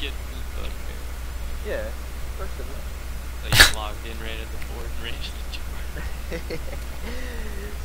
get the bug there. Yeah, first of course it is. Like you logged in, ran in the board, and ran into the jar.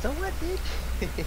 so what, dude?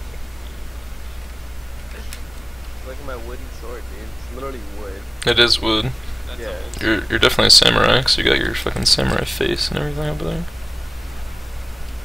Look at my wooden sword, dude. It's literally wood. It is wood. That's Yeah. You're you're definitely a samurai, cause you got your fucking samurai face and everything over there.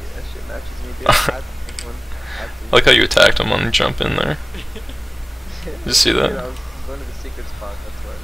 Yeah, that shit matches me, dude. I have to make one. I have to. I like how you attacked him on the jump in there. you see that? Dude, I was going to the secret spot, that's why.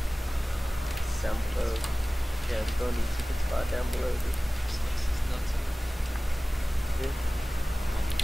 Down below. Yeah, I'm to the secret spot down below.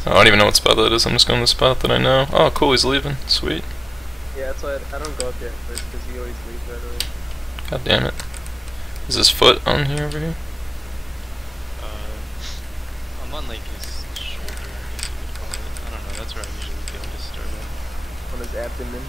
I don't even know what spot that is. I'm just going to the spot that I know. Oh, cool. He's leaving. Sweet. Yeah, that's why I, I don't go up there first, because he always leaves right away. God damn it. Is his foot on here over here? Uh, I'm on like his shoulder, I guess you would call it. I don't know, that's where I usually go to start off. On his abdomen.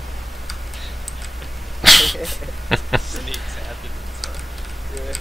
Snake's abdomen. Yeah.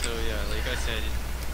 So yeah, like I said,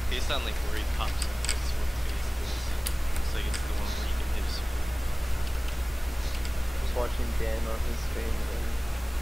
based on like where he pops up, it's what the base is. Looks like it's the one where you can hit a sword. Just watching Dan on his stream and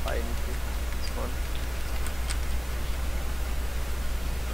fighting people. It's fun.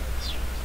The streams.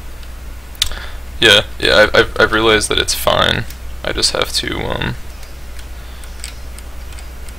Yeah, yeah. I've, I've I've realized that it's fine. I just have to um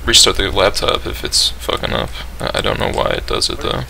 restart the laptop if it's fucking up. I, I don't know why it does it though.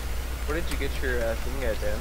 Where did you get your uh, thing at, Dan?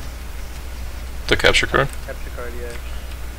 The capture card. Capture card, yeah.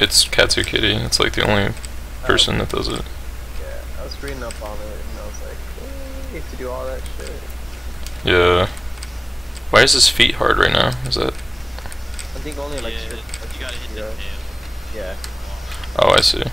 It's Katsukity. It's like the only person that does it. Yeah, I was reading up on it and I was like, "Eh, you have to do all that shit. Yeah. Why is his feet hard right now? Is that? I think only like yeah, you gotta hit the yeah. Yeah. Oh, I see.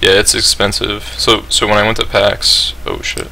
Yeah, it's expensive. So so when I went to PAX, oh shit,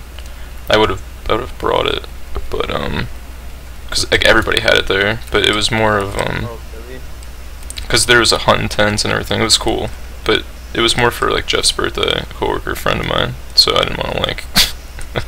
I would have I would have brought it, but um, cause like everybody had it there, but it was more of um, Oh, really? cause there was a hunt hunting tent and everything. It was cool, but it was more for like Jeff's birthday, a coworker friend of mine. So I didn't want to like.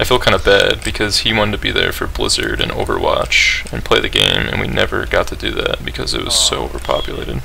I feel kind of bad because he wanted to be there for Blizzard and Overwatch and play the game, and we never got to do that because it was so overpopulated.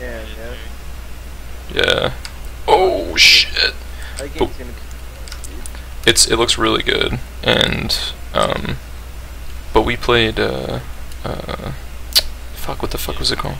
Yeah, yeah. Yeah. Oh shit. But- game's gonna be. It's it looks really good, and um, but we played uh, uh, fuck what the fuck was it called?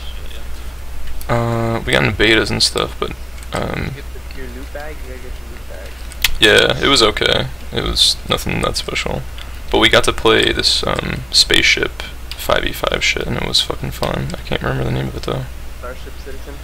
Uh, we got into betas and stuff, but um, your loot bag, you gotta get your loot bag. yeah, it was okay. It was nothing that special, but we got to play this um spaceship 5v5 shit, and it was fucking fun. I can't remember the name of it though. Starship Citizen.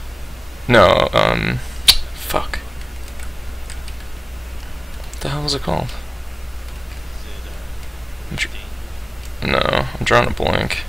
No, um, fuck. What the hell was it called? Is it, uh, I'm? No, I'm drawing a blank.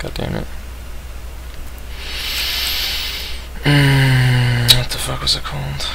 God damn it. Mm, what the fuck was it called?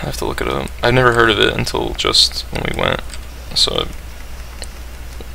I have to look it up. I've never heard of it until just when we went, so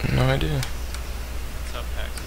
I no idea. That's how PAX is.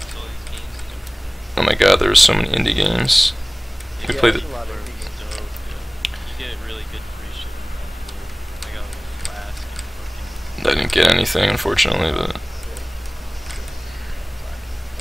It's all these games and everything. Oh my god, there were so many indie games. We Yeah, played it. a lot of It's indie games. dope, yeah. You get really good free shit in that board. I got a little flask and fucking I didn't get anything, unfortunately, but I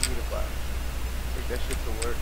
need a black. Take that shit to work.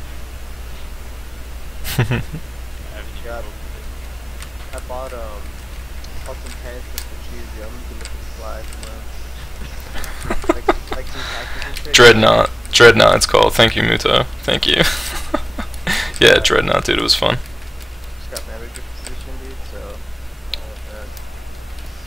I haven't even God. opened it. I bought um bought some pants shoes. Yeah, I'm gonna be looking fly tomorrow. like like some. Dreadnought. Dreadnought, it's called. Thank you, Muto. Thank you. yeah, Dreadnought, dude, it was fun. Just got manager position, dude.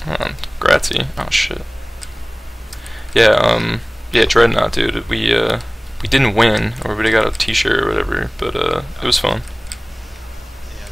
So. Um, Grazie. Oh shit. Yeah, um, yeah, Dreadnought, dude. We uh, we didn't win, or we got a T-shirt or whatever, but uh, it was fun. Yeah,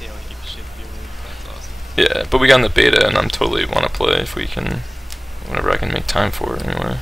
they only give a shit if you win. That's awesome. Yeah, but we got in the beta, and I'm totally want to play if we can, whenever I can make time for it. Anyway.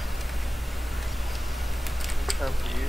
time for you.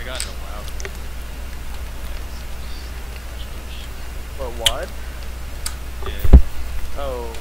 I got no wow. What. Oh,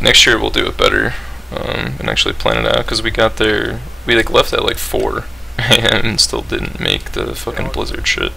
next year we'll do it better, um, and actually plan it out because we got there. We like left at like four, and still didn't make the fucking Blizzard shit.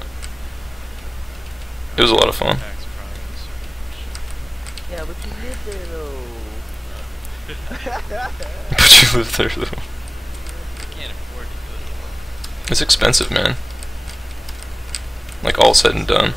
It was a lot of fun. PAX Prime is Yeah, but you live there though. But you live there though. I can't afford to go to. It's expensive, man. Like all said and done.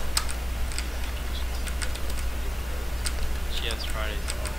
Friday's off.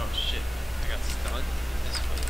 Oh shit! I got stunned in this fight.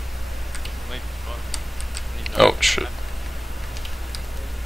Wait, fuck. I didn't even know Oh, shit. happened.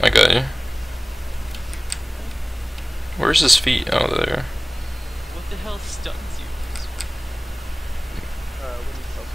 I got you. Where's his feet? Oh, there. What the hell stuns you? in this fight? Uh, when you self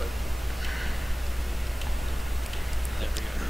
Never got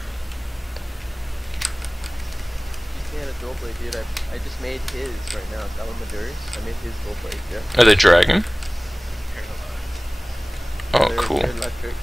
it. You see, had a dual blade, dude. I, I just made his right now. It's Dalamadur's. I made his blade, yeah. Are they dragon? Oh, They're- cool. they're electric.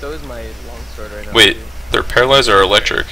So is my longsword right now. Wait, too. they're paralyzed or electric?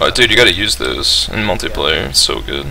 Oh, dude, you gotta use those in multiplayer. It's so good.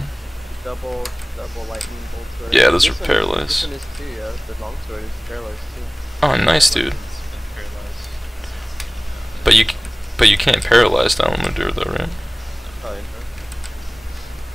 Double, double lightning bolt. Yeah, those This are paralyzed. This one is too, yeah. The longsword is paralyzed too. Oh, nice, dude. It's been paralyzed. But you, but you can't paralyze Dalamadur though, right? Probably not.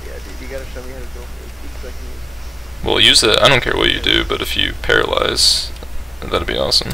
Yeah, dude, you gotta show me how to dual blade. Keep clicking it. Well, use it. I don't care what you do, but if you paralyze, that'd be awesome.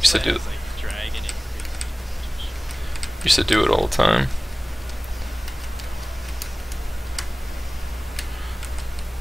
This should fight do has, like dragon and crazy. you should do it all the time.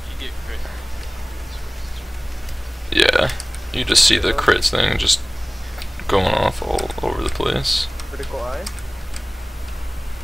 You get crit. Yeah, you just see the crits thing just going off all over the place. Critical eye.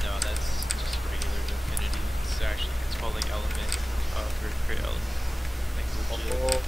No, that's just regular affinity. It's actually it's called like element uh, for crit element. Like legit. Oh.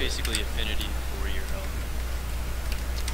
It's basically affinity for your element.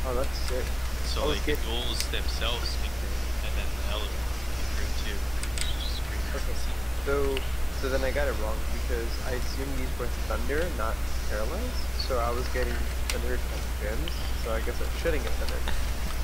Oh, that's sick. So Oh, like the skip. duels themselves can crit, and then the element can crit too. Which is just pretty Okay. So, so then I got it wrong because I assumed these were thunder, not paralyzed. So I was getting thunder type gems. So I guess I shouldn't get thunder.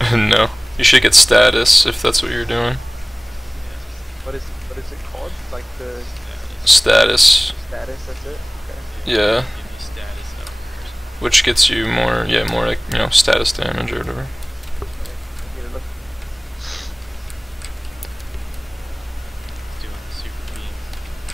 no, you should get status if that's what you're doing. What is what is it called? Like the Yeah, Status, status? That's it. Okay. yeah, Give you status up first. Which gets you more, yeah, more like you know status damage or whatever.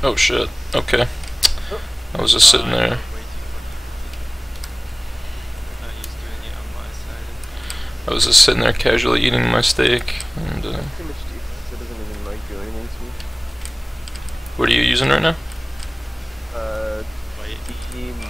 Oh shit. Okay. I was just sitting there. I was just sitting there casually eating my steak. And uh, what are you using right now? Uh,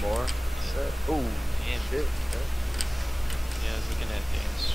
more. Oh, damn. shit. Yeah, I was looking at dance.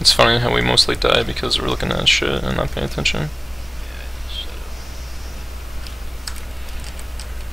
It's funny how we mostly die because we're looking at shit and not paying attention. Yeah.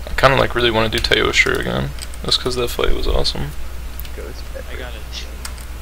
I kind of like really want to do Teostra again. That's because that fight was awesome. I got it.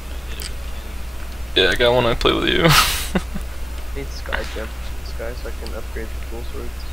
I did it with Yeah, I got one I play with you. I need sky gem. Sky so I can upgrade the dual swords.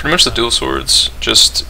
Pretty much the dual swords, just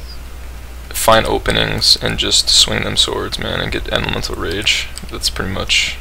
find openings and just swing them swords, man, and get elemental rage. That's pretty much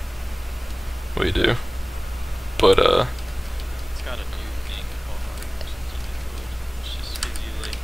what you do. But, uh, Kenny. It's got a new thing called Art or something like that, which just gives you like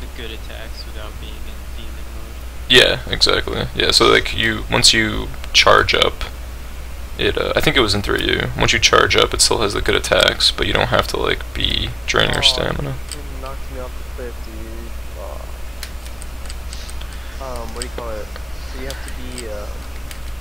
the good attacks without being in demon mode. yeah, exactly. Yeah, so like you, once you charge up, it, uh, I think it was in 3U, once you charge up, it still has the good attacks, but you don't have to like be draining your Oh, stamina. It knocked me off the cliff, dude. Oh. Um, what do you call it? So you have to be, uh,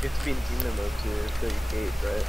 you have to be in demon mode to fill your gauge, right?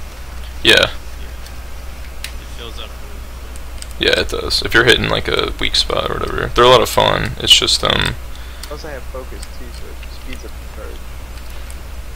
Yeah, yeah. It fills up really quick. yeah, it does. If you're hitting like a weak spot or whatever, they're a lot of fun. It's just, um, Plus I have focus too, so it speeds up the charge.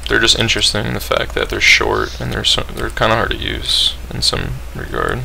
they're just interesting in the fact that they're short and they're so, they're kind of hard to use in some regard.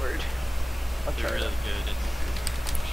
Word. I'll try really that. good.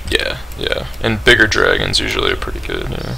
Yeah, yeah, and bigger dragons usually are pretty good. Yeah.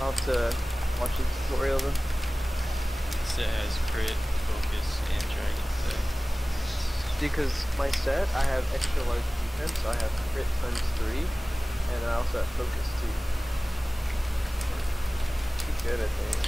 I'll have to watch the tutorial then. Set has crit, focus, and dragon set. Because my set, I have extra large defense, so I have crit times 3, and I also have focus too. Pretty good, I think.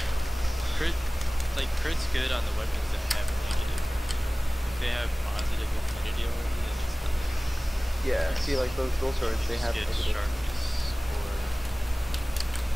Crit, like crit's good on the weapons that have negative. If they have positive affinity already, then it's not. Yeah, see like those dual swords, they have get negative. sharpness or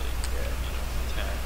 like Yeah. you know attack.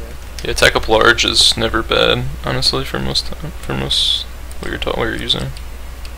in. Yeah. Yeah, attack up large is never bad, honestly, for most time, for most what you're taught, what you're using.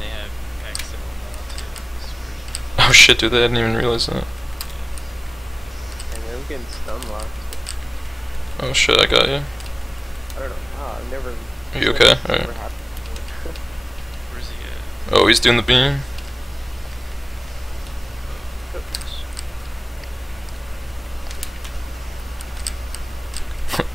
They have XL too. Oh shit, dude, I didn't even realize that. And I'm getting stun locked. Oh shit, I got you. I don't know. Ah, I've never. Are you okay? Alright. Where's he at? Oh, he's doing the beam.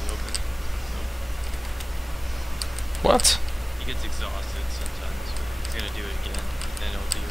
He open? What? He gets exhausted sometimes, but he's gonna do it again, and he'll do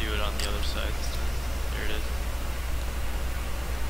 do it on the other side this time. There it is.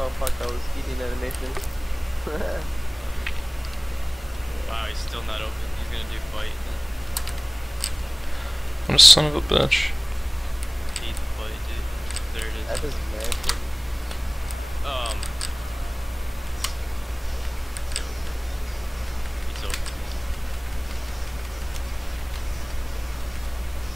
Oh fuck, that was eating animation. Wow, he's still not open. He's gonna do fight. I'm a son of a bitch. Eat the fight, dude. There it is. that is nasty. Um. He's open.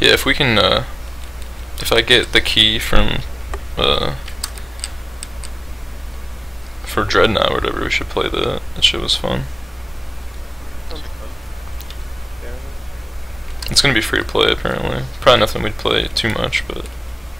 Yeah, if we can, uh, if I get the key from, uh, for Dreadnought or whatever, we should play that. That shit was fun. It's gonna be free to play apparently. Probably nothing we'd play too much, but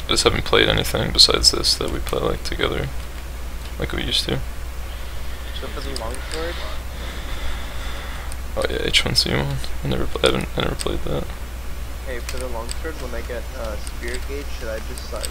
I just haven't played anything besides this that we play like together, like we used to. Oh yeah, H1Z1. I never, I haven't, I never played that. Hey, for the longsword, when I get uh, spirit gauge, should I just like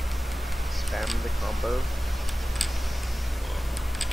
spam the combo? Well,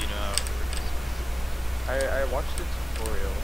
you know how it works. I I watched the tutorial.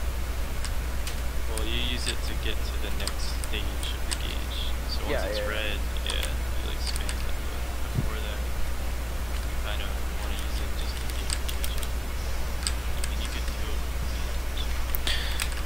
Well, you use it to get to the next stage of the gauge. So once Yeah, it's yeah, yeah. red, yeah, you like spam it. But before that, you kind of want to use it just to get your gauge up. I mean, you could do it.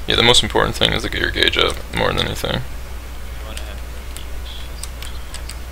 Yeah, the most important thing is to get your gauge up more than anything. You want to have a red gauge as much as possible.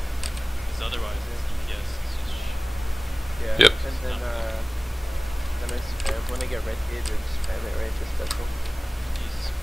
Because otherwise, it's DPS. It's just shit. Yeah. Yep. And then uh, then I spam when I get red gauge, I just spam it right to special. You, s-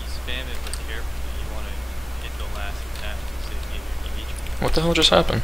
you spam it, but carefully. You want to hit the last attack to get your gauge. What the hell just happened?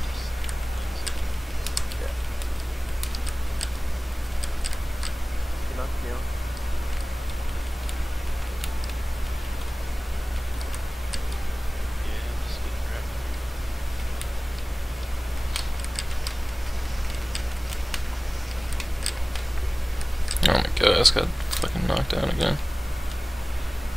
Oh my god, I just got fucking knocked down again.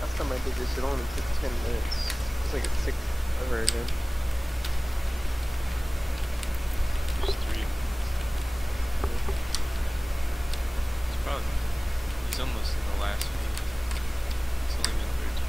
Last time I did this, it only took 10 minutes. It's like a six version. There's three. It's probably. He's almost in the last week. It's only been 13.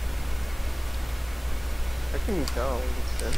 I can tell it's done.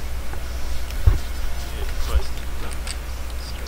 He had quested.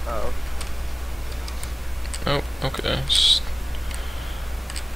Oh. Oh, okay. S-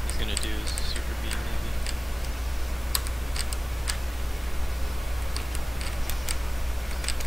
He's gonna do his super beam maybe.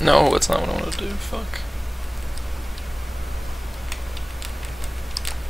No, that's not what I want to do. Fuck.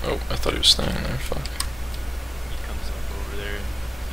Oh, I thought he was staying there. Fuck. He comes up over there and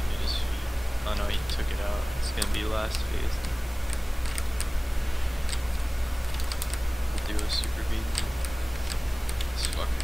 he hit his feet. Oh no, he took it out. It's gonna be last phase. We'll do a super beam. This fucker.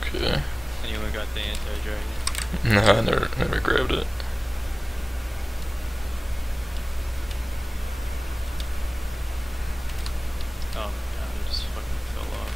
Okay. Anyone got the anti-dragon? No, I never, never grabbed it. Oh my god, it just fucking fell off.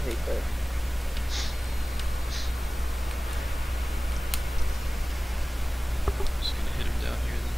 I hate that. Just gonna hit him down here then.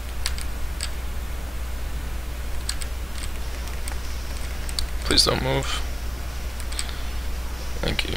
Don't move. Thank you.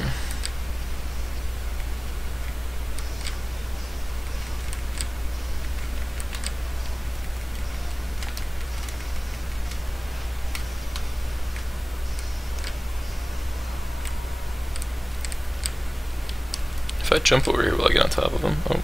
If I jump over here, will I get on top of him? Oh,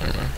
never mind.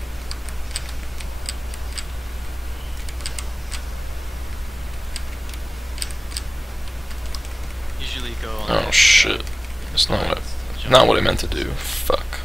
Usually go on Oh that shit. That's not what I, not what I meant to do. Fuck.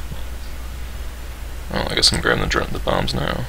Oh, I guess I'm grabbing the the bombs now.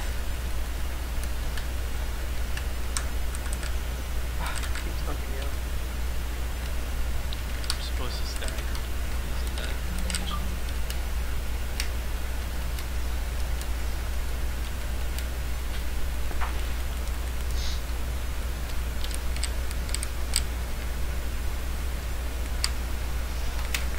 Keeps knocking me out. You're supposed to stagger. Isn't that?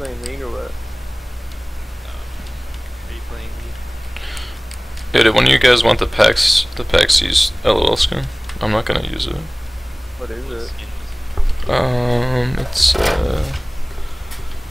Playing League or what? Are you playing League? Yeah, did one of you guys want the PAX, the PAX's LOL skin? I'm not gonna use it. What is it? skin is it? Um, it's, uh,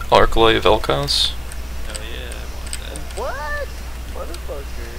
Arclight Vel'Koz. Oh yeah, I want that. What? Motherfucker.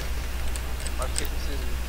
Rock, paper, scissors,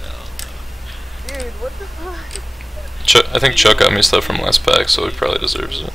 Hell no. dude. Dude, what the fuck? Chuck, I think Chuck got me stuff from last pack, so he probably deserves it.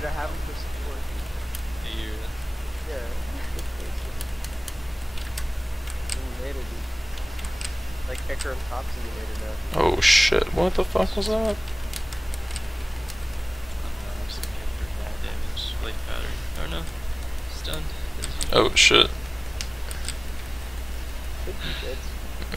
Dude, I have him for support. You Yeah. Simulator, dude. Like Ecker and Top Simulator now. Oh shit, what the fuck was that? I'm just gonna hit for bad damage. Light battery. Or no. Stunned. as usual. Oh shit, Could be dead.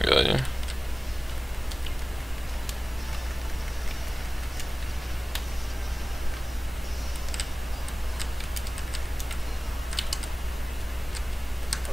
I got you.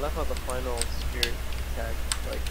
I love how the final spirit attack, like,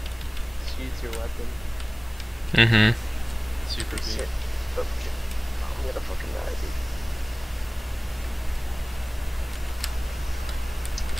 sheathes your weapon. Mm-hmm. Super Shit. beam. Oh. I'm gonna fucking die, dude.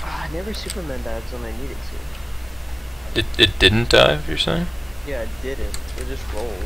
Ah, never Superman dives when I need it to. It, it didn't dive, you're saying? Yeah, it didn't. It just rolls.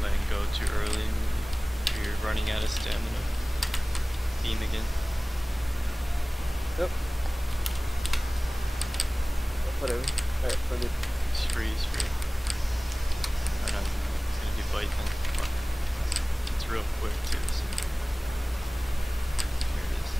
Letting go too early. You're running out of stamina. Beam again. Yep. Whatever. Alright, we're good. It's free, it's free. Or no, it's gonna do bite then. It's real quick too, so. Here it is.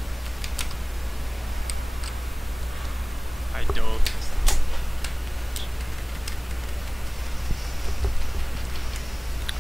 I don't.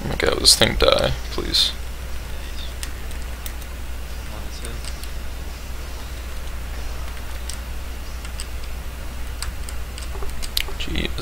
Oh my god, this thing die, please?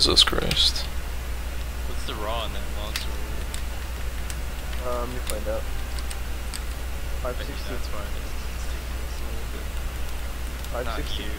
Jesus Christ. What's the raw in that longsword? Um, let me find out. 560. that's why it's, it's taking us a little bit. Not 560. you,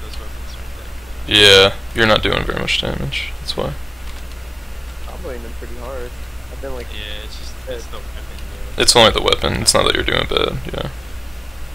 those weapons aren't that good. Yeah, you're not doing very much damage, that's why. I'm playing them pretty hard. I've been like, Yeah, it's just it's the weapon. Yeah. It's only the weapon, it's not that you're doing bad, yeah.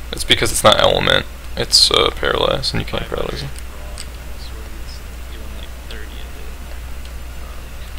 It's because it's not element, it's uh, paralyzed, and you can't 500 paralyze it. raw on that sword is doing like 30 of it.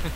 Um,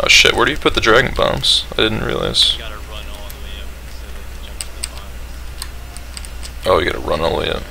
Oh shit, where do you put the dragon bombs? I didn't realize. you gotta run all the way up instead of jump to the bottom. Oh, you gotta run all the way up.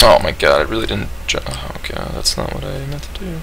Yeah. Oh my god, I really didn't ju- Oh god, that's not what I meant to do.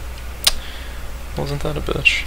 Wasn't that a bitch?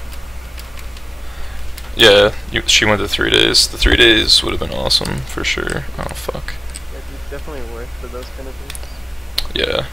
Yeah, you, she went to three days. The three days would have been awesome, for sure. Oh fuck. yeah, it's definitely worth for those kind of things. Yeah.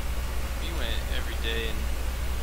We went every day, and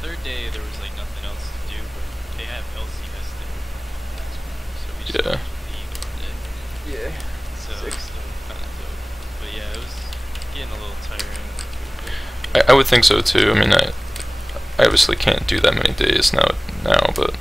third day there was like nothing else to do, but they have LCS there, so we just Yeah. watched League all day. Yeah. So Six. it's kind of dope. But yeah, it was getting a little tiring. I, I would think so too. I mean, I, I obviously can't do that many days now, now, but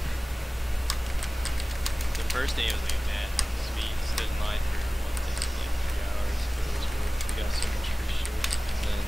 The first day was like a mad we stood in line for one thing for like three hours, but it was worth. it. We got so much free shit, and then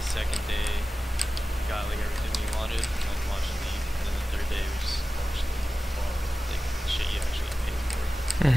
the second day we got like everything we wanted, and then watched League, and then the third day we just watched the fall, like shit you actually paid for. hmm We went to Cheesecake Factory a bit and just saw like bros there eating. So that was cool.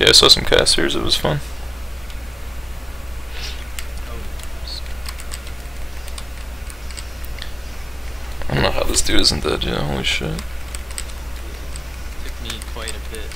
yeah, I saw some casters. It was fun. I don't know how this dude isn't dead yet. Holy shit. took me quite a bit.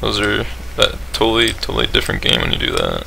Those are that totally, totally different game when you do that.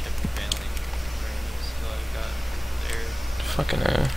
kept failing frames till I got there. Fucking a.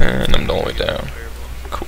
And I'm the way down. Cool.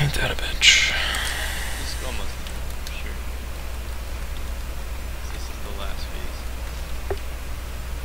Ain't that a bitch? This is almost done, for sure. This is the last phase.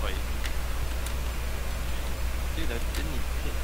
Fight. Dude, that didn't even hit.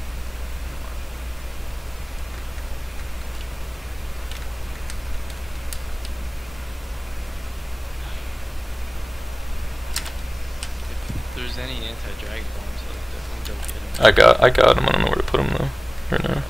Come on. If there's any anti-dragon bombs, like, definitely go get 'em. I got, I got him. I don't know where to put him though. Right now.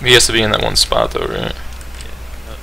He has to be in that one spot though, right? Yeah, not.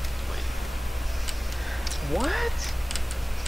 What?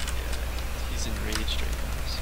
Yeah, he's enraged right now. So.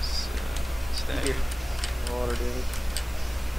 He's, uh, Water damage.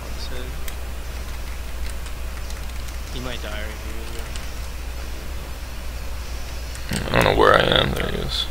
on his. He might die right here. I don't know where I am. There he is.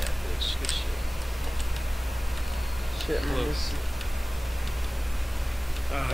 Yeah, good, sh- good shit. Shit, man. Close. this-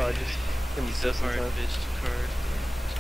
Oh, I just him He's a just in hard time. bitch to card.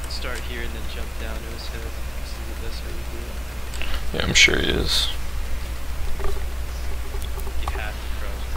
Start here and then jump down to his head. This is the best way to do it. Yeah, I'm sure he is. You have to crouch.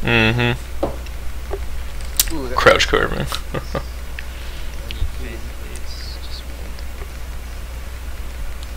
Mm-hmm. Ooh, Crouch carving. I need fan blades. Just one.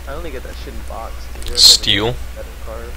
I only get that shit in box. dude. I never get Steel. That card.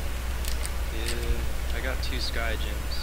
Yeah, I got two sky gems.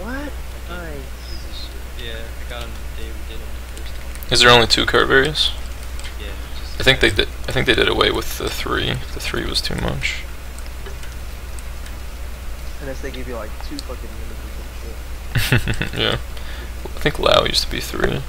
What? Nice. Piece of shit. Yeah, I got them the day we did them the first time. Is there only two card berries? Yeah, just. I think they did. I think they did away with the three. The three was too much. Unless they give you like two fucking images and shit. yeah. I think Lao used to be three. Yeah, wow.